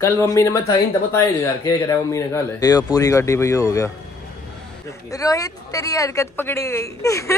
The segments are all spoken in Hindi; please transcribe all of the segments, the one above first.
कल मम्मी ने मैं था तो बताया नहीं यार क्या करा मम्मी ने कल? ये पूरी गाड़ी भैया हो गया। रोहित तेरी हरकत पकड़ी गई।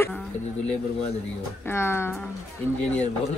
कभी तो लेबर मान रही हो। हाँ। इंजीनियर बोल।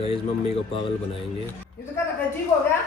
गाइस मम्मी को पागल बनाएँगे। ये तो क्या ठीक हो गया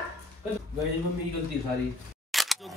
गाइस मम्मी की गलती सारी।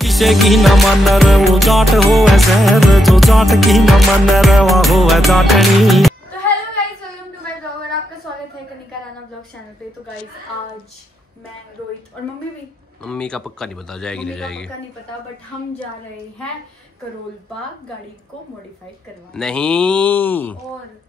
किसे की न मन वो जाट हो शहर जो जाट की न मन रवा हो जाटनी। तो hello guys welcome to my blog और आपका स्वागत है कनिका राणा ब्लॉग चैनल पे। तो गाइस आज मैं रोहित और मम्मी भी। मम्मी का पक्का नहीं पता जाएगी नहीं जाएगी। पक्का नहीं पता बट हम जा रहे हैं करोल बाग गाड़ी को मॉडिफाई करवाने। नहीं। और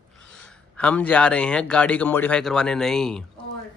हम जा रहे हैं गाड़ी को मॉडिफाई करवाने नहीं। और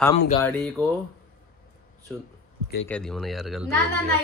हम गाड़ी को सुन क्या कह दिया मैंने यार गलत ना ना। ना लगा।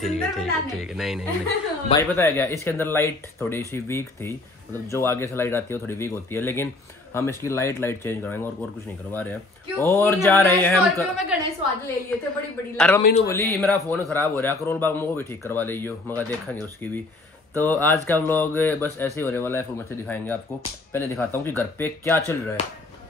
ठीक है ठीक है ठीक है नहीं नहीं नहीं। भाई पता है क्या? इसके अंदर लाइट थोड़ी सी वीक थी। मतलब जो आगे से लाइट आती है वो थोड़ी वीक होती है। लेकिन हम इसकी लाइट लाइट चेंज कराएँगे और और कुछ नहीं करवा रहे हैं। और जा रहे हैं हम स्कॉर्पियो में गणेश स्वाद ले लिए थे बड़ी बड़ी अरे मम्मी बोली मेरा फ़ोन खराब हो रहा है करोल बाग में वो भी ठीक करवा लीजिए मगर देखेंगे उसकी भी। तो आज का हम लोग बस ऐसे ही होने वाला है फिर मस्ती दिखाएँगे आपको। पहले दिखाता हूँ कि घर पे क्या चल रहा है।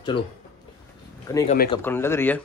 चलो कनी का मेकअप करने लग रही है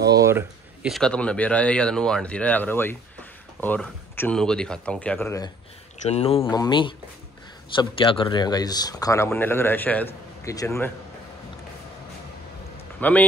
और इसका तो नबेरा है या तो आंटी रहा अगर भाई। और चुन्नू को दिखाता हूँ क्या कर रहे हैं। चुन्नू मम्मी सब क्या कर रहे हैं गाइज़ खाना बनने लग रहा है शायद। किचन में। मम्मी।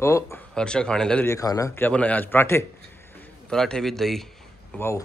ओ हर्षा खाने लग रही है खाना। क्या बनाया आज? पराठे? पराठे भी दही। वाओ।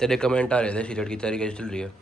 तेरे कमेंट आ रहे थे सीरियल की तैयारी कैसे चल रही है?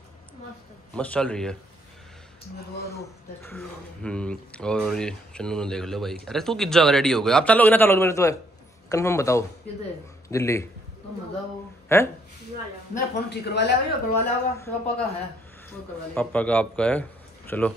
मस्त। चल रही है। हम्म और ये चन्नू ने देख लो भाई। अरे तू किस जगह रेडी हो गया? आप चलोगे ना चलोगे मेरे तो? कंफर्म बताओ। दिल्ली। तो हैं? मेरा फ़ोन ठीक करवा लिया करवा लिया होगा। पापा का है? पापा का आपका है? चलो।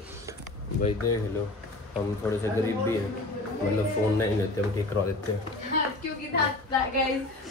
भाई देख लो। हम थोड़े से गरीब भी हैं। मतलब फ़ोन नहीं लेते हम ठीक करवा देते हैं। क्योंकि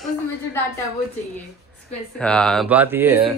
उसमें जो डाटा है वो चाहिए। हाँ बात ये है।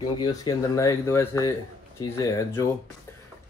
क्योंकि उसके अंदर ना एक दो ऐसे चीज़ें हैं जो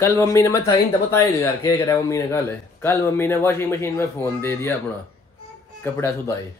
कल मम्मी ने मैं था तो बताया नहीं यार क्या करा मम्मी ने कल? कल मम्मी ने वॉशिंग मशीन में फ़ोन दे दिया अपना कपड़ा सुधाए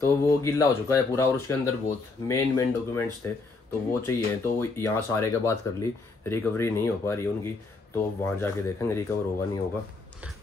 तो वो गीला हो चुका है पूरा और उसके अंदर बहुत मेन मेन डॉक्यूमेंट्स थे। तो वो चाहिए तो यहाँ सारे के बात कर ली रिकवरी नहीं हो पा रही है उनकी तो वहाँ जाके देखेंगे रिकवर होगा नहीं होगा।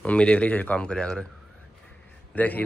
मम्मी देख रही काम करे अगर। देख है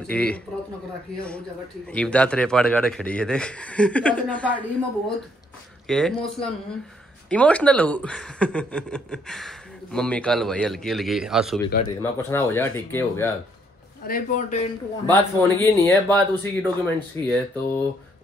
ईबदा तेरे पाड़ गाड़े खड़ी है देख। पहाड़ी के? इमोशनल हूँ। हो। मम्मी कल भाई हल्की हल्की आँसू भी काट रही मैं कुछ ना हो जाए ठीक हो गया। बात फ़ोन की नहीं है बात उसी की डॉक्यूमेंट्स की है तो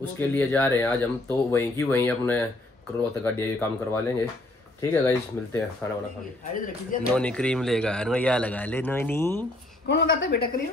उसके लिए जा रहे हैं। आज हम तो वहीं की वहीं अपने करोड़ तक का ये काम करवा लेंगे। ठीक है गाइस मिलते हैं खाना वाना खा के गाड़ी रखी दिया नोनी क्रीम लेगा या लगा ले नोनी। कौन लगाता है बेटा करियो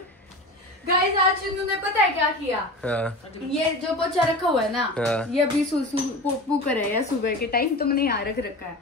गाइस आज चिन्नू ने पता है क्या किया? हाँ। ये जो पोछा रखा हुआ है ना हाँ। ये अभी सुसु पोपू करे है सुबह के टाइम तो मैंने यहाँ रख रखा है।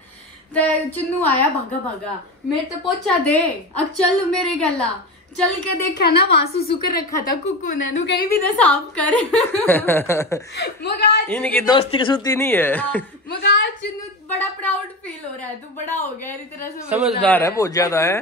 तो चिन्नू आया भागा भागा मेरे तो पोछा दे। अब चल मेरे गला। चल के देखा ना वहाँ सुसु कर रखा था कुकू ने नु कहीं भी तो साफ़ कर। मगर इनकी दोस्ती की सूती नहीं है। हाँ, मगर चिन्नू बड़ा प्राउड फील हो रहा है। तू बड़ा हो गया इस तरह से समझदार है बहुत ज़्यादा है।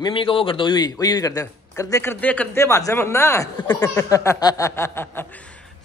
मिमी को वो कर दो वही वही वही कर दे। कर दे कर दे कर दे बाजा मन्ना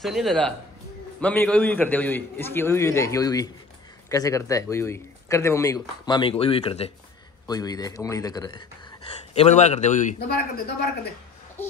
सुनिए जरा। मम्मी को वही कर दे वही इसकी वही देखिए वही वही। कैसे करता है? वही वही। कर दे मम्मी को मामी को वही वही कर दे। वही वही देख उंगली तक कर। एक बार दोबारा कर दे वही वही दोबारा कर दे दोबारा कर दे।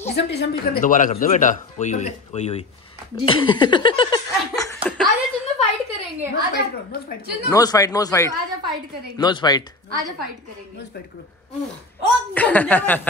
जिसम टिसम भी कर दे। दोबारा कर दे बेटा। वही वही वही वही आजा चिन्नू फाइट करेंगे। आजा नोज़ फाइट करो नोज़ फाइट नोज़ फाइट आजा फाइट करेंगे। नोज़ फाइट आजा फाइट करेंगे। नोज़ फाइट करो। ओ गंदे बच्चे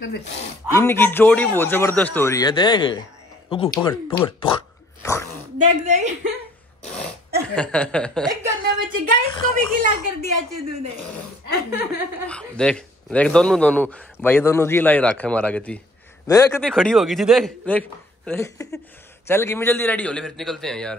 कर दे। इनकी जोड़ी बहुत ज़बरदस्त हो रही है देख। रुको पकड़ पकड़ पकड़। देख देख। गंदे बच्चे गाइस को भी गिला कर दिया चिन्नू ने देख देख दोनों दोनों। भाई दोनों जी लाई रखे हमारा गति देख कितनी खड़ी हो गई थी देख देख देख। चल किमी जल्दी रेडी हो ले फिर निकलते हैं यार।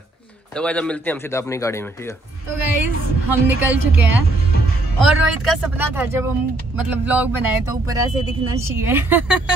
तो भाई जब मिलते हैं हम सीधा अपनी गाड़ी में ठीक है? तो गाइस हम निकल चुके हैं। और रोहित का सपना था जब हम मतलब व्लॉग बनाए तो ऊपर ऐसे दिखना चाहिए।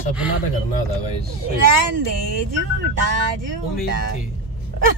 सपना तो करना था गाइस रहन दे झूठा झूठा थी।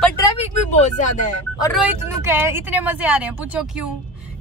पर ट्रैफ़िक भी बहुत ज़्यादा है। और रोहित नु कहे इतने मज़े आ रहे हैं पूछो क्यों?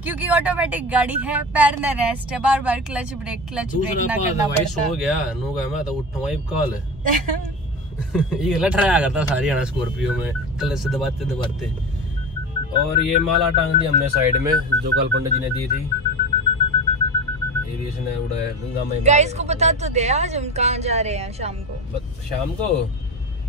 क्योंकि ऑटोमेटिक गाड़ी है पैर न रेस्ट है बार बार क्लच ब्रेक क्लच ब्रेक ना करना भाई सो गया नो गया मैं तो उठा भाई कॉल। ये लठ रहा करता सारी आना स्कॉर्पियो में क्लच दबाते दबाते। और ये माला टांग दी हमने साइड में जो कल पंडित जी ने दी थी। इसने उड़ा है गंगा में गाइस को बता तो दे आज हम कहाँ जा रहे हैं शाम को? शाम को?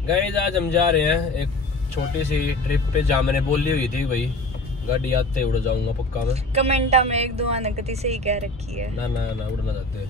गाइस आज हम जा रहे हैं एक छोटी सी ट्रिप पे जहाँ मैंने बोली हुई थी भाई गाड़ी आते उड़ जाऊँगा पक्का मैं। कमेंटा में एक दो अनकती सही कह रखी है। ना ना ना उड़ना चाहते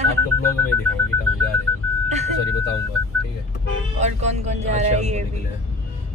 आपको ब्लॉग में दिखाऊँगी कहाँ जा रहे हैं तो सॉरी बताऊँगा ठीक है? और कौन कौन जा रहा है ये भी?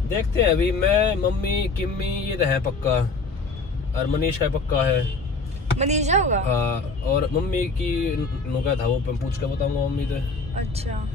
देखते हैं अभी मैं मम्मी किम्मी ये तो है पक्का। और मनीष का पक्का है। मनीषा होगा? हाँ और मम्मी की नुका था वो पूछ के बताऊँगा मम्मी से। अच्छा।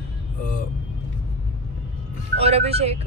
और अभिषेक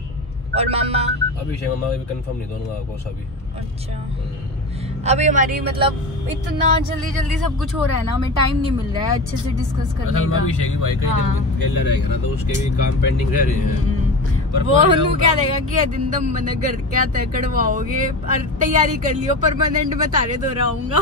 और मामा। अभिषेक मम्मा का भी कंफर्म नहीं दोनों का कोसा भी अच्छा। हम्म। अभी हमारी मतलब इतना जल्दी जल्दी सब कुछ हो रहा है ना हमें टाइम नहीं मिल रहा है अच्छे से डिस्कस करने असल में का। अभिषेक ही भाई कई हाँ। दिन गेला ना तो उसके भी काम पेंडिंग रह रहे हैं। हम्म। पर वो पर हनु क्या देगा कि दिन तुम मैंने घर क्या तय कड़वाओगे और तैयारी कर लियो परमानेंट में तारे दो आऊँगा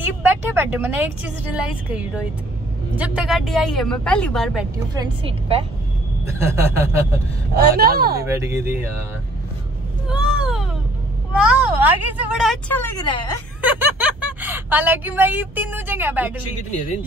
ये बैठे बैठे मैंने एक चीज़ रियलाइज़ करी रोहित। जब तक गाड़ी आई है मैं पहली बार बैठी हूँ फ्रंट सीट पे। हाँ, मम्मी बैठ गई थी आगे से बड़ा अच्छा लग रहा है। हालाँकि मैं तीनों जगह बैठ ली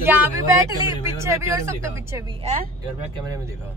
यहाँ भी बैठ ली पीछे भी और सब तो पीछे भी है। कैमरे में दिखा।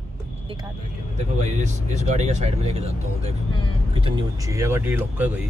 दिखा देखो भाई इस इस गाड़ी के साइड में लेके जाता हूँ देख। हम्म। कितनी ऊँची है गाड़ी लॉक कर गई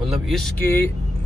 मतलब इसकी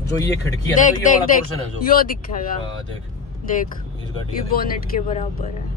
जो ये खिड़की है देख, ना तो ये देख वाला देख है जो। यो दिखेगा। हाँ, देख। देख। इस गाड़ी ये बोनेट के बराबर है देखो।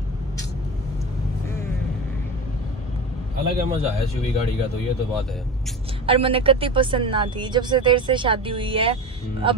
अलग है मज़ा है एसयूवी गाड़ी का तो ये तो बात है। और मैंने कति पसंद ना थी जब से तेरे से शादी हुई है हम्म। अब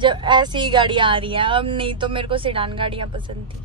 जब ऐसी ही गाड़ियाँ आ रही हैं अब नहीं तो मेरे को सिडान गाड़ियाँ पसंद थी।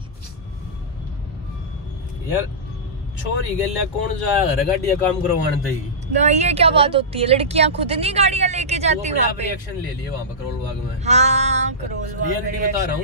यार छोरी गल्या कौन जाया घर गाड़ी काम करवाने थे ना ये क्या बात होती है? लड़कियाँ खुद नहीं गाड़ियाँ लेके जाती वहाँ पे? रिएक्शन ले लिए वहाँ पर करोल बाग में। हाँ करोल रियलिटी बता रहा हूँ।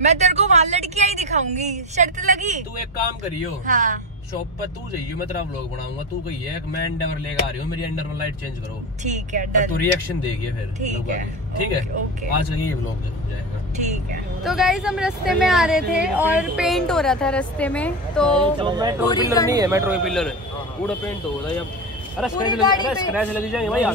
मैं तेरे को वहाँ लड़कियाँ ही दिखाऊँगी शर्त लगी। तू एक काम करियो। हाँ। शॉप पर तू जाइयो मैं तेरा व्लॉग बनाऊँगा तू कही है मैं एंडेवर लेकर आ रही हूँ मेरी एंडेवर लाइट चेंज करो। ठीक है तू रिएक्शन देगी फिर ठीक है, ठीक है? Okay, okay. आज का ये व्लॉग जाएगा। ठीक है। तो गाइस हम रास्ते में आ रहे थे और पेंट हो रहा था रास्ते में तो मेट्रो पिलर नहीं है मेट्रो पिलर पूरा पेंट हो रहा है। अरे स्क्रैच लग अरे स्क्रैच लग जाएँगे भाई हाथ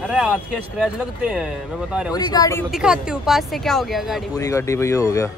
अरे हाथ के स्क्रैच लगते हैं मैं बता रहा हूँ पूरी गाड़ी दिखाती हूँ। पास से क्या हो गया गाड़ी पूरी गाड़ी पे ये हो गया।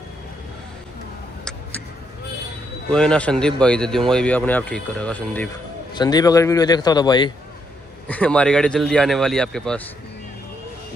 कोई ना संदीप भाई दे दूँगा ये भी अपने आप ठीक करेगा संदीप। संदीप अगर वीडियो देखता हो तो भाई हमारी गाड़ी जल्दी आने वाली है आपके पास।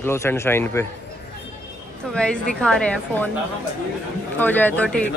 ग्लो एंड शाइन पे। तो गाइस दिखा रहे हैं फ़ोन हो जाए तो ठीक।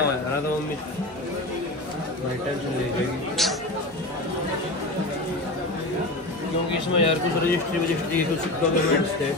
क्योंकि इसमें यार कुछ रजिस्ट्री वजिस्ट्री कुछ डॉक्यूमेंट्स थे।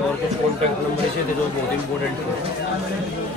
और कुछ कॉन्टैक्ट नंबर ऐसे थे जो बहुत इंपॉर्टेंट थे।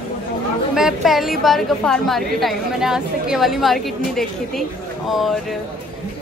मैं पहली बार गफार मार्केट आई हूँ। मैंने आज तक ये वाली मार्केट नहीं देखी थी। और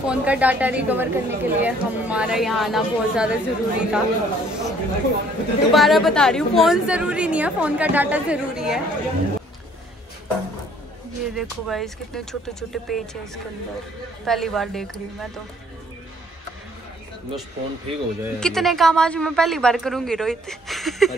फ़ोन का डाटा रिकवर करने के लिए हमारा यहाँ आना बहुत ज़्यादा ज़रूरी था। दोबारा बता रही हूँ फ़ोन ज़रूरी नहीं है फ़ोन का डाटा ज़रूरी है। ये देखो गाइस कितने छोटे छोटे पेज है इसके अंदर। पहली बार देख रही हूँ मैं तो। बस फ़ोन ठीक हो जाए। कितने काम आज मैं पहली बार करूँगी रोहित?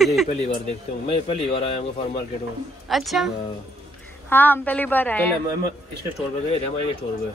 ये पहली बार देखते हूँ। मैं पहली बार आया हूँ फार्म मार्केट में। अच्छा? हाँ। हाँ हम पहली बार आए हम इसके स्टोर पे गए थे हमारे स्टोर पे।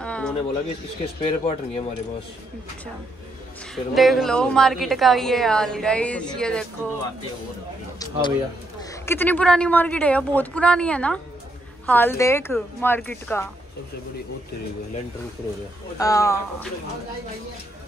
हाँ, उन्होंने बोला कि इसके स्पेयर पार्ट नहीं है हमारे पास। अच्छा। देख लो मार्केट का ये हाल गाइस ये देखो। हाँ भैया। कितनी पुरानी मार्केट है बहुत पुरानी है ना? हाल देख मार्केट का। सबसे बड़ी वो तेरी है लेंटर ऊपर हो। गया हाँ।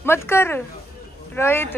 मत कर रोहित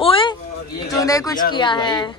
ओए, तूने कुछ किया है।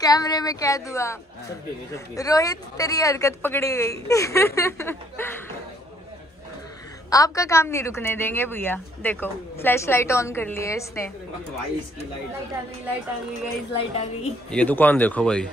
कैमरे में कैद हुआ। रोहित, तेरी हरकत पकड़ी गई। आपका काम नहीं रुकने देंगे भैया। देखो फ्लैश लाइट ऑन कर ली है इसने। लाइट आ गई लाइट आ गई लाइट आ गई। ये दुकान देखो भाई।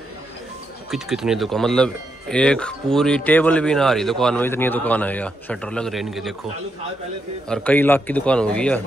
कित कितनी दुकान मतलब एक पूरी टेबल भी ना आ रही दुकान में इतनी दुकान है यार शटर लग रहे इनके देखो। और कई लाख की दुकान होगी यार।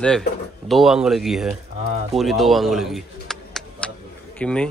देख दो आंगल की है पूरी दो आंगल की। किम्मी?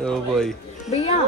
ओ भाई। भैया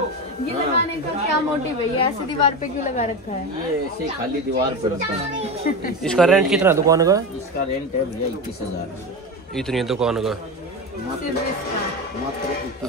ये लगाने का क्या मोटिव है? ये ऐसे दीवार पे क्यों लगा रखा है? ये ऐसे खाली दीवार पर होता है। इसका रेंट कितना दुकान का? इसका रेंट है भैया इक्कीस हज़ार। इतनी दुकान का।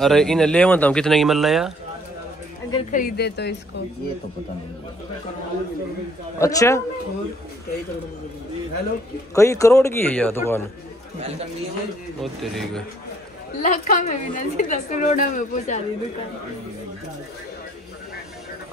अरे इन ले हम कितने की मिल रहा है? अगर खरीदे तो इसको। ये तो पता नहीं अच्छा? कई करोड़ की है यार दुकान। ओ तेरी का लाखा में भी ना सीधा करोड़ा में पहुँचा दी दुकान।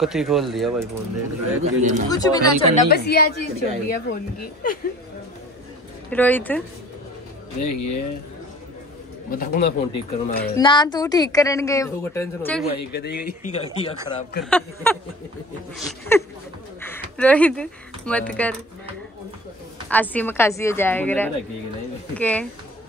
कति खोल दिया भाई फ़ोन देख कुछ भी ना छोड़ा बस ये चीज़ छोड़ दिया फ़ोन की। रोहित? देखिए बताऊँ ना फ़ोन ठीक करना है ना तू ठीक करेंगे देखो टेंशन हो गई भाई कदे ये का खराब कर रोहित मत कर आसी मकासी हो जाएगा के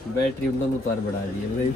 बैटरी उन्होंने उतार बढ़ा दी है भाई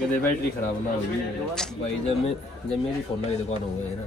कदे बैटरी खराब ना होगी भाई जब मैं जब मेरी फ़ोन की दुकान हो गई ना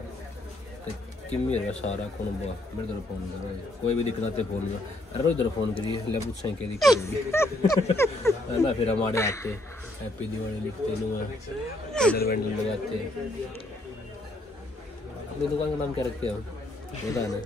किम्मी होगा सारा कौन बुआ मेरे तरफ़ फ़ोन करो कोई भी दिक्कत आते फ़ोन में अरे इधर फ़ोन करिए, ले पूछें क्या दिक्कत होगी है ना, फिर हमारे आते, हैप्पी दिवाली लिखते नु कैंडल वैंडल लगाते अपनी दुकान का नाम क्या रखते हो बता ना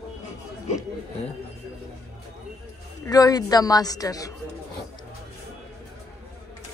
हैं? Rohit the master.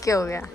क्या हो गया?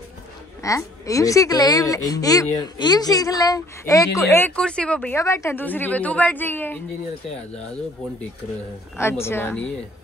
ईव सीख ले ईव ईव इंजीनियर- सीख ले। एक एक कुर्सी पे भैया बैठे दूसरी पे तू बैठ जाइए। इंजीनियर क्या आ जो फ़ोन ठीक कर रहे हैं अच्छा।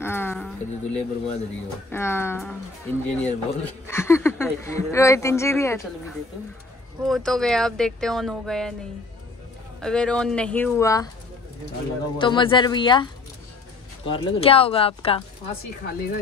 हाँ कभी तो लेबर मान रही हो। हाँ। इंजीनियर बोल। रोहित इंजीनियर हो। तो गया अब देखते ऑन हो गया या नहीं। अगर ऑन नहीं हुआ तो मजर भैया क्या होगा आपका? फांसी खा लेगा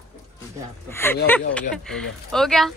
हो गया। हो गया हो गया हो गया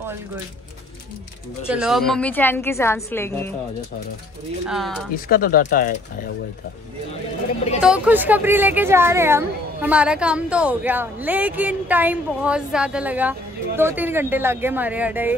ऑल गुड चलो अब मम्मी चैन की सांस लेगी। आ जा सारा। हाँ। इसका तो डाटा आया आया हुआ ही था। तो खुशखबरी लेके जा रहे हैं हम। हमारा काम तो हो गया। लेकिन टाइम बहुत ज़्यादा लगा। दो तीन घंटे लग गए हमारे अड़े।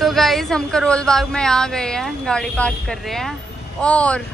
तो गाइज़ हम करोल बाग में आ गए हैं। गाड़ी पार्क कर रहे हैं। और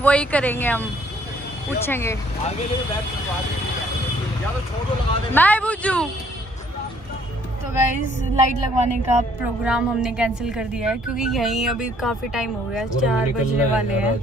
वही करेंगे हम। पूछेंगे। मैं पूछू? तो गाइज़ लाइट लगवाने का प्रोग्राम हमने कैंसिल कर दिया है क्योंकि यहीं अभी काफ़ी टाइम हो गया चार बजने वाले हैं।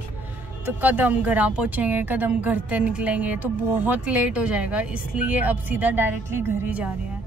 तो कदम घर पहुँचेंगे कदम घर से निकलेंगे तो बहुत लेट हो जाएगा इसलिए अब सीधा डायरेक्टली घर ही जा रहे हैं।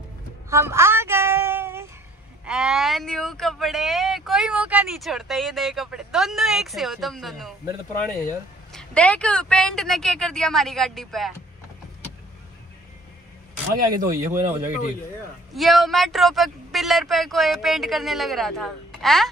हम आ गए। एंड न्यू कपड़े। कोई मौका नहीं छोड़ता ये नए कपड़े। दोनों एक से हो तुम दोनों। मेरे तो पुराने हैं यार। देख पेंट ने क्या कर दिया हमारी गाड़ी पे? आगे आगे तो ये कोई ना हो जाएगी ठीक। ये वो मेट्रो पे पिलर पे कोई पेंट करने लग रहा था। हैं?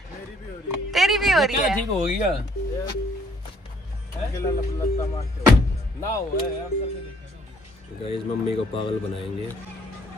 तेरी भी हो रही है? ठीक होगी क्या? गाइस मम्मी को पागल बनाएँगे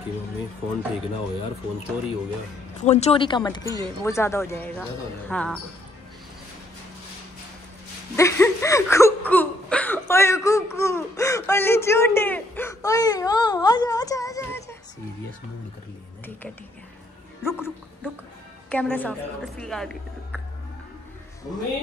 कि मम्मी फ़ोन ठीक ना हो यार फ़ोन चोरी हो गया। फ़ोन चोरी का मत कहिए वो ज़्यादा हो जाएगा। हाँ। कुकू ओए कुकू ओले छोटे ओए ओ आजा आजा आजा आजा। सीरियस मूड कर ठीक है ठीक है। रुक रुक रुक। कैमरा साफ़ असली आ गई रुक। मम्मी।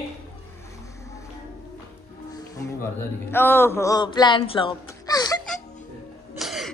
मम्मी बाहर जा रही है। ओहो प्लान फ्लॉप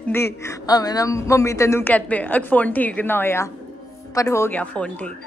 दी हमें ना मम्मी तेनू कहते अग फ़ोन ठीक ना होया पर हो गया फ़ोन ठीक।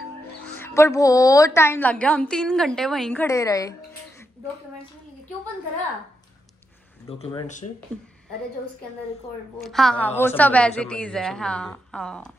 पर बहुत टाइम लग गया हम तीन घंटे वहीं खड़े रहे। क्यों बंद करा? डॉक्यूमेंट से? अरे जो उसके अंदर रिकॉर्ड वो हाँ हाँ वो सब एज इट इज़ है समझ हाँ हाँ।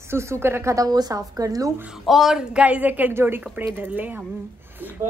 सुसु कर रखा था वो साफ़ कर लूँ। और गाइस एक एक जोड़ी कपड़े इधर ले हम।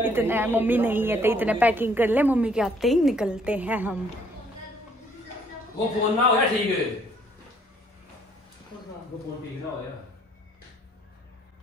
इतने मम्मी नहीं है तो इतने पैकिंग कर ले। मम्मी के आते ही निकलते हैं हम। वो फ़ोन ना हो गया ठीक है। वो फ़ोन ठीक ना हो गया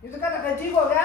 ये तो कहता ठीक हो गया।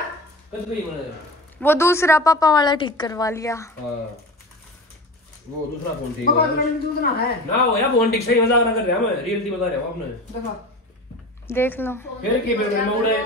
वो दूसरा पापा वाला ठीक करवा लिया। हाँ। वो दूसरा फ़ोन ठीक है है। ना हो यार फ़ोन ठीक सही मज़ाक ना कर रहे हैं हम रियलिटी बता रहे हो आपने देखो। देख लो। फिर की फिर मैं उड़े?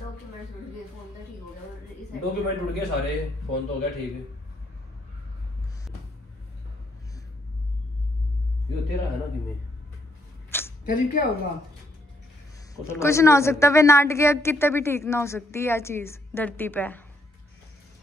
डॉक्यूमेंट्स उड़ गए फ़ोन तो ठीक हो गया डॉक्यूमेंट उड़ गए सारे फ़ोन तो हो गया ठीक। ये तेरा है ना दिमे फिर क्या होगा कुछ ना हो सकता वे नाट गया कितने भी ठीक ना हो सकती यह चीज़ धरती पे।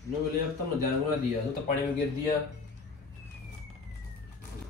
नो बोले अब तुमने ध्यान को दिया तो पानी में गिर दिया।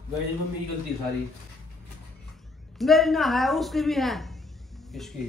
गए में मेरी गलती सारी। मेरी ना है उसकी भी है। किसकी?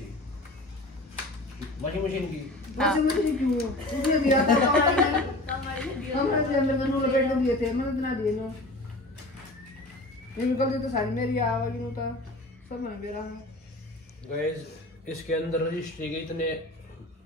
वॉशिंग मशीन की। वैसे मुझे नहीं क्यों? तुझे दिया था कमरे के अंदर दोनों लपेट दिए थे मैंने ना दिए ना। ये गलती तो सारी मेरी आवागी नु तो सब मेरा। है गाइस इसके अंदर रजिस्ट्री के इतने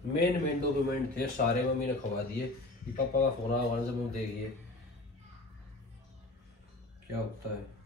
मेन मेन डॉक्यूमेंट थे सारे मम्मी ने खवा दिए। कि पापा का फ़ोन आया सब देखिए क्या होता है?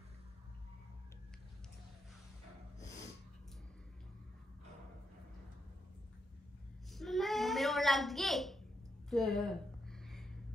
मेरे को लग गई। ये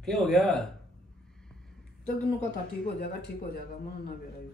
क्या हो गया? तो दोनों का था ठीक हो जाएगा ठीक हो जाएगा मन ना मेरा ये।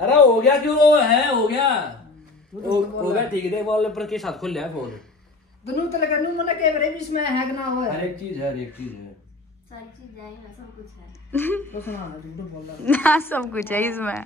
अरे हो गया क्यों रो है? हो गया। हो हो गया ठीक है बोल के साथ खोल लिया फ़ोन दोनों तो लगा नु मने के बरे में है ना हो हर एक चीज़ है हर एक चीज़ है सारी चीज़ जाएगा सब कुछ है तो सुना बोल रहा ना सब कुछ है इसमें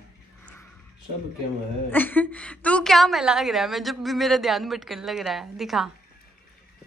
सब क्या है तू क्या में लग रहा है मैं जब भी मेरा ध्यान भटकने लग रहा है दिखा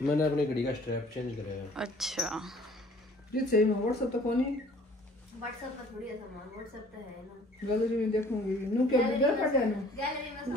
मैंने अपनी घड़ी का स्ट्रैप चेंज कराया अच्छा ये सही में व्हाट्सएप तो कोनी है गैलरी में देखूँगी।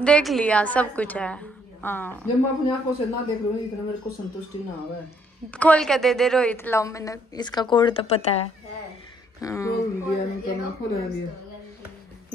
देख लिया सब कुछ है। हाँ। जब मैं अपनी आँखों से ना देख रही इतना मेरे को संतुष्टि ना आवे। खोल के दे दे रोहित लाओ मैंने इसका कोड तो पता है। करना खोल दिया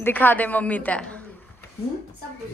दिखा दे मम्मी ते।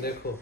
देखो।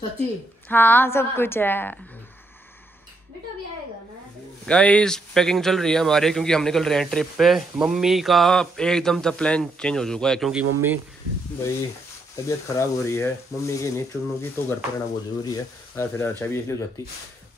सच्ची? हाँ सब कुछ है। आएगा ना गाइस पैकिंग चल रही है हमारे क्योंकि हम निकल रहे हैं ट्रिप पे। मम्मी का एकदम से प्लान चेंज हो चुका है क्योंकि मम्मी भाई तबीयत खराब हो रही है। मम्मी की नहीं चुनू की तो घर पर रहना बहुत ज़रूरी है। और फिर हर्षा भी इसलिए हो जाती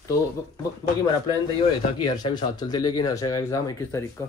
तो बाकी हमारा प्लान तो ये हो था कि हर्षा भी साथ चलते लेकिन हर्षा का एग्ज़ाम इक्कीस तारीख का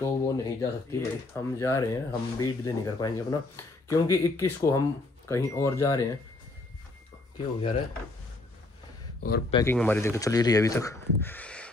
तो वो नहीं जा सकती। भाई हम जा रहे हैं हम भी डिले नहीं कर पाएँगे अपना। क्योंकि इक्कीस को हम कहीं और जा रहे हैं। क्या हो गया रे? और पैकिंग हमारी देखो चली रही है अभी तक।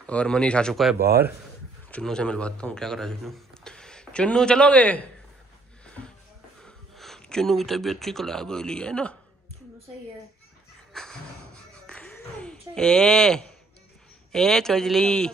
और मनीष आ चुका है बाहर। चुन्नू से मिलवाता हूँ। क्या कर रहा है चुन्नू? चुन्नू चलोगे? चुन्नू की तबीयत सी खराब हो रही है ना? सही है। ए ए चोजली।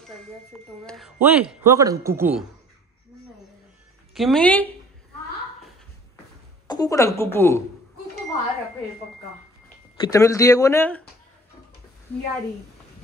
ओए हुआ कर कुकू। किमी? कुकू कड़ा कुकू। कुकू बाहर है फिर पक्का। कितने मिलती है कोने यारी।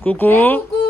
कुकू? कुकू।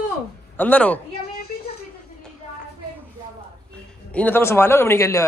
अंदर हो ये मेरे पीछे पीछे चली जा रहा है फिर रुक जा बाहर। इन्हें तुम संभालोगे अपनी क्या लिया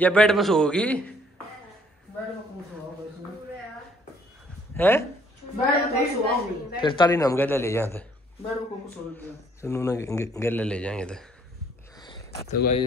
या? बेड में सोओगी। बैठ में कौन सो आओ है? बैठ में कौन सो आओ फिर ताली नाम गले ले जाते बैठ में कौन सो आओ सुनू ना गले ले जाएँगे तो। तो भाई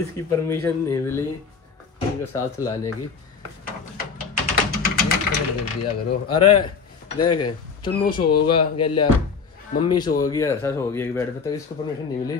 इसकी परमिशन नहीं मिली। इनको साथ चलाने की दिया करो अरे देख चुन्नू सो होगा गैलिया मम्मी सो होगी हर्षा सो होगी एक बेड पे तो इसको परमिशन नहीं मिली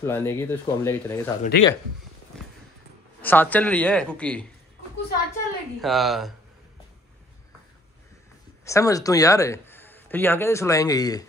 सुलाने की तो इसको हम लेके चलेंगे साथ में ठीक है साथ चल रही है कुकी कुकू साथ चलेगी हाँ समझ तू यार फिर यहाँ कैसे सुलाएँगे ये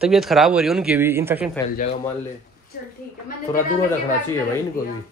तबीयत खराब हो रही है उनकी भी इन्फेक्शन फैल जाएगा मान ले चल थोड़ा दूर रखना चाहिए भाई इनको भी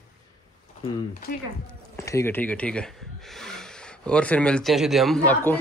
हम्म ठीक है ठीक है ठीक है ठीक है और फिर मिलते हैं सीधे हम आपको।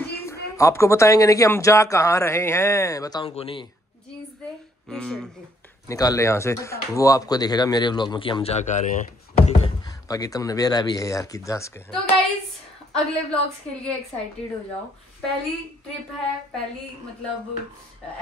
आपको बताएँगे नहीं कि हम जा कहाँ रहे हैं? बताऊँ को नहीं? दे निकाल ले यहाँ से। वो आपको देखेगा मेरे ब्लॉग में कि हम जा कहाँ रहे हैं। ठीक है? बाकी तुमने मेरा भी है यार कि दस के तो गाइज़ अगले व्लॉग्स के लिए एक्साइटेड हो जाओ। पहली ट्रिप है पहली मतलब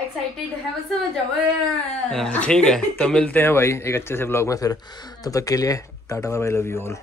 एक्साइटेड है बस समझ जाओ हाँ, ठीक है तो मिलते हैं भाई एक अच्छे से ब्लॉग में फिर। तब तक के लिए tata bye love you all